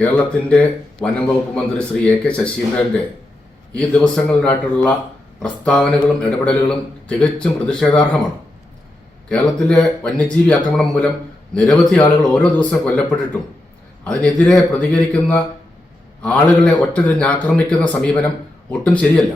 കേരളത്തിന്റെ വനം വകുപ്പ് മന്ത്രി ശ്രീ എ കെ ശശീന്ദ്രന്റെ ഈ ദിവസങ്ങളിലായിട്ടുള്ള പ്രസ്താവനകളും ഇടപെടലുകളും തികച്ചും പ്രതിഷേധാർഹമാണ്. കേരളത്തിലെ വന്യജീവി ആക്രമണം മൂലം നിരവധി ആളുകൾ ഓരോ ദിവസവും കൊല്ലപ്പെട്ടിട്ടും അതിനെതിരെ പ്രതികരിക്കുന്ന ആളുകളെ ഒറ്റതിരിഞ്ഞ് ആക്രമിക്കുന്ന സമീപനം ഒട്ടും ശരിയല്ല.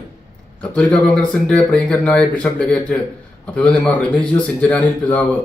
കത്തോലിക്ക കോൺഗ്രസിന്റെ പ്രിയങ്കരനായ ബിഷപ്പ് ലഗേറ്റ് അഭിമന്യമാർ റമീജു സിഞ്ചനാനിൽ പിതാവ്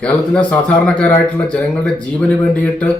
കേരളത്തിലെ സാധാരണക്കാരായിട്ടുള്ള ജനങ്ങളുടെ ജീവന് വേണ്ടിയിട്ട്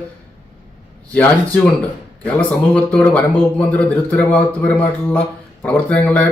യാചിച്ചുകൊണ്ട് കേരള സമൂഹത്തോട് വനം വകുപ്പ് മന്ത്രിയുടെ നിരുത്തരവാദിത്വപരമായിട്ടുള്ള പ്രവർത്തനങ്ങളെ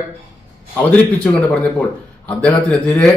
അവതരിപ്പിച്ചുകൊണ്ട് പറഞ്ഞപ്പോൾ അദ്ദേഹത്തിനെതിരെ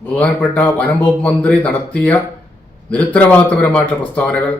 ബഹുമാനപ്പെട്ട വനം വകുപ്പ് മന്ത്രി നടത്തിയ നിരുത്തരവാദിത്തപരമായിട്ടുള്ള പ്രസ്താവനകൾ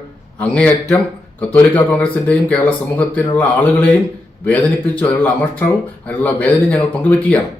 അങ്ങേയറ്റം കത്തോലിക്ക കോൺഗ്രസിന്റെയും കേരള സമൂഹത്തിനുള്ള ആളുകളെയും വേദനിപ്പിച്ചു അതിനുള്ള അമർഷവും അതിനുള്ള വേദനയും ഞങ്ങൾ പങ്കുവെക്കുകയാണ്.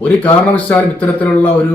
ഒരു കാരണവശാലും ഇത്തരത്തിലുള്ള ഒരു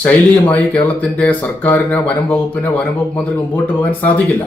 ശൈലിയുമായി കേരളത്തിന്റെ സർക്കാരിന് വനം വകുപ്പിന് വനം വകുപ്പ് മന്ത്രി മുമ്പോട്ട് പോകാൻ സാധിക്കില്ല.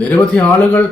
നിരവധി ആളുകൾ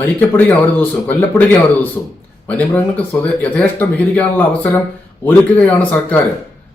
മരിക്കപ്പെടുകയാണ് ഓരോ ദിവസവും കൊല്ലപ്പെടുകയാണ് ഓരോ ദിവസവും. വന്യമൃഗങ്ങൾക്ക് യഥേഷ്ടം വിഹരിക്കാനുള്ള അവസരം ഒരുക്കുകയാണ് സർക്കാർ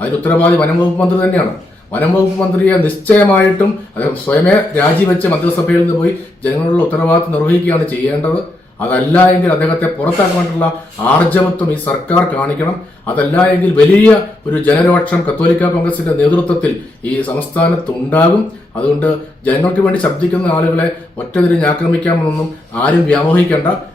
അതിന് ഉത്തരവാദി വനംവകുപ്പ് മന്ത്രി തന്നെയാണ്. വനംവകുപ്പ് മന്ത്രിയെ നിശ്ചയമായിട്ടും അദ്ദേഹം സ്വയമേ രാജിവെച്ച് മന്ത്രിസഭയിൽ നിന്ന് പോയി ജനങ്ങളുടെ ഉത്തരവാദിത്വം നിർവഹിക്കുകയാണ് ചെയ്യേണ്ടത്. അതല്ല എങ്കിൽ അദ്ദേഹത്തെ പുറത്താക്കാനുള്ള ആർജവത്വം ഈ സർക്കാർ കാണിക്കണം. അതല്ല എങ്കിൽ വലിയ ഒരു ജനരോക്ഷം കത്തോലിക്ക കോൺഗ്രസിന്റെ നേതൃത്വത്തിൽ ഈ സംസ്ഥാനത്ത് ഉണ്ടാകും അതുകൊണ്ട് ജനങ്ങൾക്ക് വേണ്ടി ശബ്ദിക്കുന്ന ആളുകളെ ഒറ്റതിരിഞ്ഞ് ആക്രമിക്കാമെന്നൊന്നും ആരും വ്യാമോഹിക്കേണ്ട.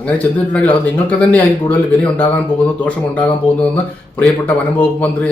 അങ്ങനെ ചിന്തിച്ചിട്ടുണ്ടെങ്കിൽ അത് നിങ്ങൾക്ക് തന്നെയായിരിക്കും കൂടുതൽ വിനയുണ്ടാകാൻ പോകുന്നത് ദോഷമുണ്ടാകാൻ പോകുന്നതെന്ന് പ്രിയപ്പെട്ട വനം വകുപ്പ് മന്ത്രി